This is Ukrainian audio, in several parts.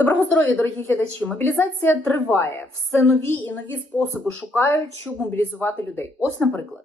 Доброго здоров'я, дорогі глядачі. Мобілізація триває. Все нові і нові способи шукають, щоб мобілізувати людей. Ось, наприклад,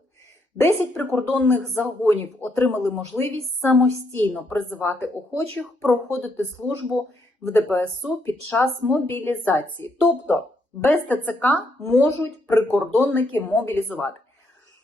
10 прикордонних загонів отримали можливість самостійно призивати охочих проходити службу в ДПСУ під час мобілізації. Тобто без ТЦК можуть прикордонники мобілізувати.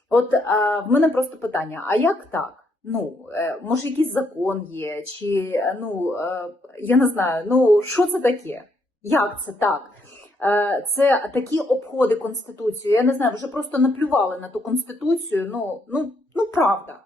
От а, в мене просто питання: а як так? Ну, е, може, якийсь закон є, чи е, ну е, я не знаю, ну що це таке? Як це так? Це такі обходи Конституції. Я не знаю, вже просто наплювали на ту конституцію. Ну, ну, ну правда.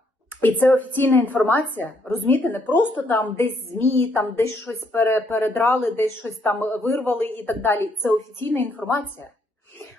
І це офіційна інформація. Розумієте, не просто там десь змі, там десь щось пере, передрали, десь щось там вирвали і так далі. Це офіційна інформація.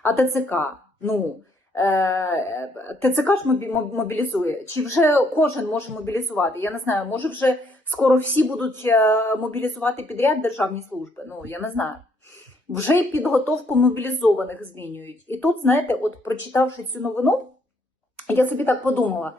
А ТЦК, ну. Е, ТЦК ж мобілізує, чи вже кожен може мобілізувати? Я не знаю, може вже скоро всі будуть е, мобілізувати підряд державні служби. Ну я не знаю. Вже підготовку мобілізованих змінюють. І тут, знаєте, от прочитавши цю новину, я собі так подумала: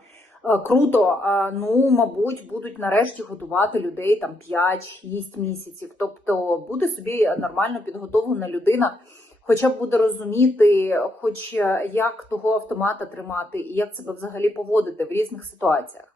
е, круто, ну, мабуть, будуть нарешті готувати людей там 5-6 місяців. Тобто буде собі нормально підготовлена людина. Хоча б буде розуміти, хоч е, як того автомата тримати і як себе взагалі поводити в різних ситуаціях.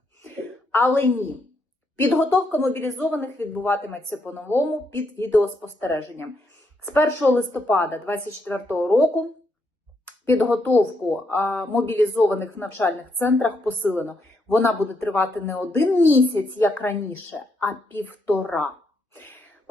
Але ні, підготовка мобілізованих відбуватиметься по-новому під відеоспостереженням. З 1 листопада 2024 року підготовку мобілізованих в навчальних центрах посилено. Вона буде тривати не один місяць, як раніше, а півтора.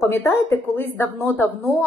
Пам'ятаєте, колись давно-давно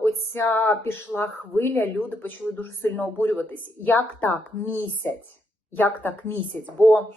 оця пішла хвиля, люди почали дуже сильно обурюватись. Як так місяць? Як так місяць? Бо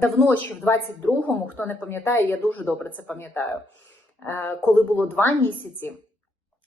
давно ще в 22-му, хто не пам'ятає, я дуже добре це пам'ятаю. Коли було два місяці,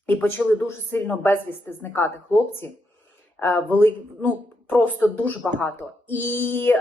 і почали дуже сильно безвісти зникати хлопці, вели, ну, просто дуже багато. І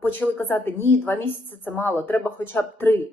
почали казати: ні, два місяці це мало, треба хоча б три.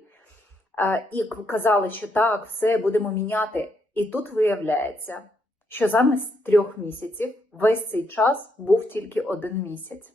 І казали, що так, все будемо міняти. І тут виявляється, що замість трьох місяців весь цей час був тільки один місяць.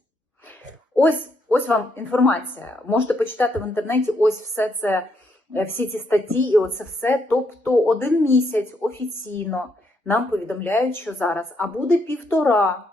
Ось, ось вам інформація. Можете почитати в інтернеті ось все це, е, всі ці статті, і оце все. Тобто, один місяць офіційно нам повідомляють, що зараз, а буде півтора.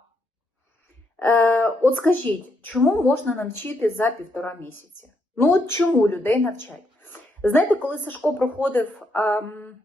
Е, от скажіть, чому можна навчити за півтора місяці? Ну от чому людей навчать? Знаєте, коли Сашко проходив ем,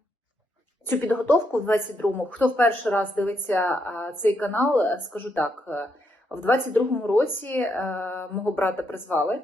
цю підготовку в 22-му, хто в перший раз дивиться е, цей канал, е, скажу так: е, в 22-му році е, мого брата призвали,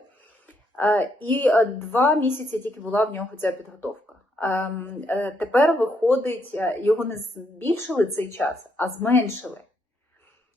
е, і е, два місяці тільки була в нього ця підготовка. Ем, е, тепер виходить, е, його не збільшили цей час, а зменшили.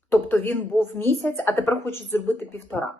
Тобто він був місяць, а тепер хочуть зробити півтора.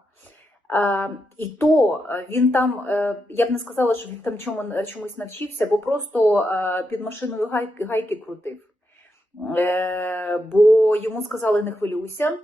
І то е, він там, е, я б не сказала, що він там чому, чомусь навчився, бо просто е, під машиною гайки, гайки крутив. Бо йому сказали, не хвилюйся,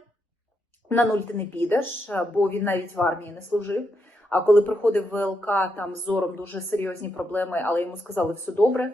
на нуль ти не підеш, бо він навіть в армії не служив. А коли приходив ВЛК, там з зором дуже серйозні проблеми, але йому сказали, все добре,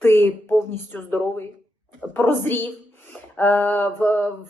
ти повністю здоровий, прозрів,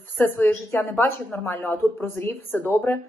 все своє життя не бачив нормально, а тут прозрів, все добре.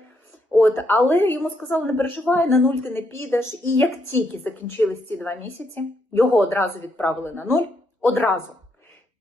От, але йому сказали, не переживай, на нуль ти не підеш. І як тільки закінчились ці два місяці, його одразу відправили на нуль, одразу.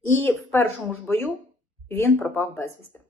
І в першому ж бою він пропав безвісти.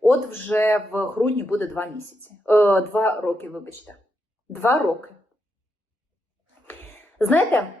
От вже в грудні буде два місяці. Е, два роки, вибачте. Два роки. Знаєте, е,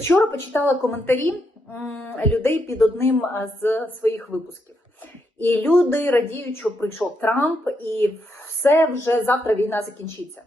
вчора почитала коментарі людей під одним е, з своїх випусків. І люди радіють, що прийшов Трамп, і все вже завтра війна закінчиться.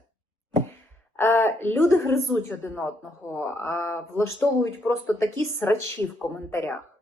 Е, Люди гризуть один одного, е, влаштовують просто такі срачі в коментарях.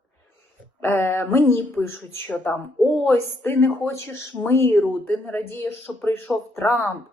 Е, Мені пишуть, що там ось ти не хочеш миру, ти не радієш, що прийшов Трамп,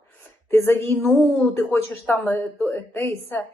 ти за війну, ти хочеш там те і все.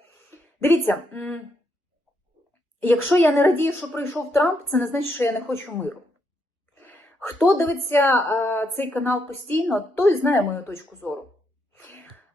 Дивіться, якщо я не радію, що прийшов Трамп, це не значить, що я не хочу миру. Хто дивиться е, цей канал постійно, той знає мою точку зору.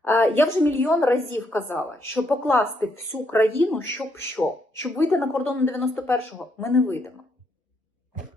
Е, я вже мільйон разів казала, що покласти всю країну, щоб що? Щоб вийти на кордон 91-го, ми не вийдемо.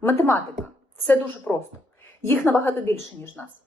Математика все дуже просто. Їх набагато більше, ніж нас.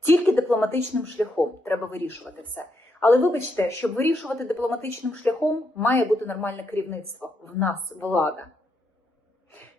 Тільки дипломатичним шляхом треба вирішувати все. Але вибачте, щоб вирішувати дипломатичним шляхом, має бути нормальне керівництво. В нас влада.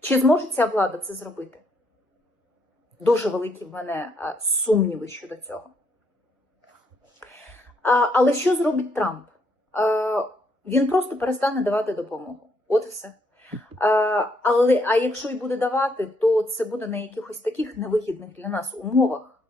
Чи зможе ця влада це зробити? Дуже великі в мене сумніви щодо цього. Але що зробить Трамп? Він просто перестане давати допомогу. От все. А, але а якщо і буде давати, то це буде на якихось таких невигідних для нас умовах.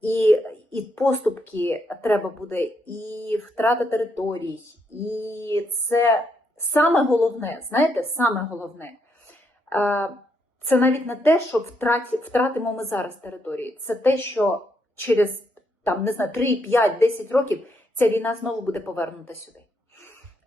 І, і поступки треба буде, і втрата територій, і це саме головне, знаєте, саме головне. Це навіть не те, що втраті, втратимо ми зараз території. Це те, що через там, не знаю, 3, 5, 10 років ця війна знову буде повернута сюди.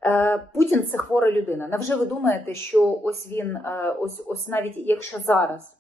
Е, Путін це хвора людина. Невже ви думаєте, що ось він, е, ось, ось навіть якщо зараз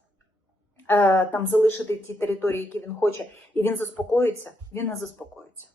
е, там залишити ті території, які він хоче, і він заспокоїться, він не заспокоїться.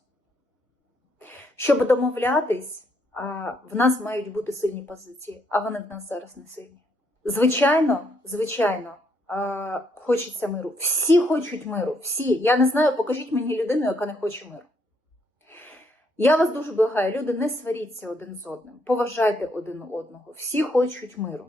Щоб домовлятись, е, в нас мають бути сильні позиції, а вони в нас зараз не сильні. Звичайно, звичайно, е, хочеться миру. Всі хочуть миру. Всі. Я не знаю, покажіть мені людину, яка не хоче миру. Я вас дуже благаю, люди, не сваріться один з одним, поважайте один одного. Всі хочуть миру.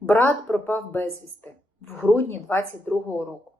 Брат пропав безвісти в грудні 22-го року.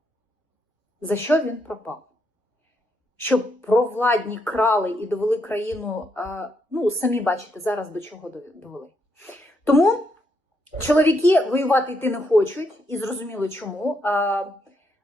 За що він пропав? Щоб провладні крали і довели країну, е, ну, самі бачите, зараз до чого довели. Тому чоловіки воювати йти не хочуть, і зрозуміло чому.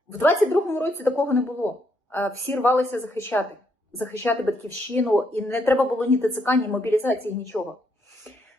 В 22-му році такого не було. Всі рвалися захищати, захищати батьківщину, і не треба було ні ТЦК, ні мобілізації, нічого.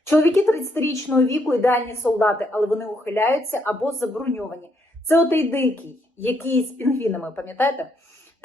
Чоловіки 30-річного віку ідеальні солдати, але вони ухиляються або заброньовані. Це отей дикий, який з пінгвінами, пам'ятаєте?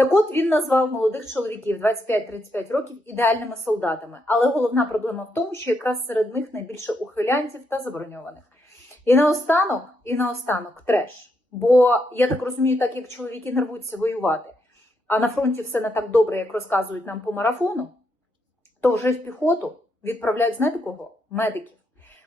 Так от він назвав молодих чоловіків 25-35 років ідеальними солдатами. Але головна проблема в тому, що якраз серед них найбільше ухилянців та заброньованих. І наостанок, і наостанок треш. Бо я так розумію, так як чоловіки не рвуться воювати, а на фронті все не так добре, як розказують нам по марафону, то вже в піхоту відправляють, знаєте кого? Медиків.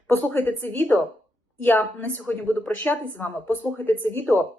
Послухайте це відео. Я на сьогодні буду прощатись з вами. Послухайте це відео.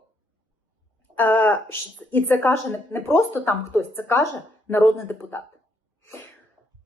Е, і це каже не- просто там хтось, це каже народний депутат.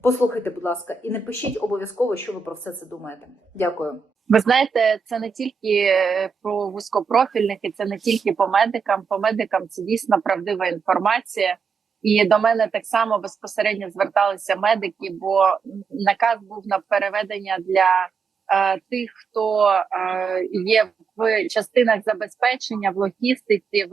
Послухайте, будь ласка, і напишіть обов'язково, що ви про все це думаєте. Дякую. Ви знаєте, це не тільки е, про вузькопрофільних, і це не тільки по медикам. По медикам це дійсно правдива інформація. І до мене так само безпосередньо зверталися медики, бо наказ був на переведення для е, тих, хто е, є в частинах забезпечення, в логістиці, в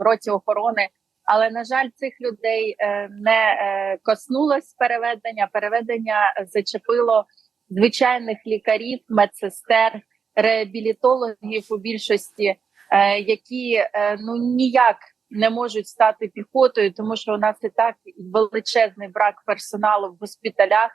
роті охорони. Але на жаль, цих людей е, не е, коснулось переведення. Переведення зачепило звичайних лікарів, медсестер, реабілітологів у більшості, е, які ну ніяк не можуть стати піхотою, тому що у нас і так величезний брак персоналу в госпіталях,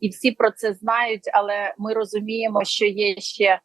і всі про це знають. Але ми розуміємо, що є ще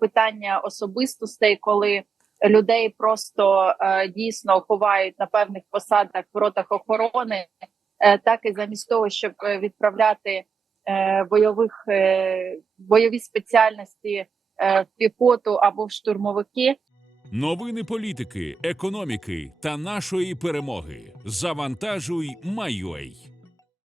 питання особистостей, коли людей просто е, дійсно ховають на певних посадах в ротах охорони, е, так і замість того, щоб е, відправляти е, бойових е, бойові спеціальності е, в піхоту або в штурмовики. Новини політики, економіки та нашої перемоги. Завантажуй, Майой.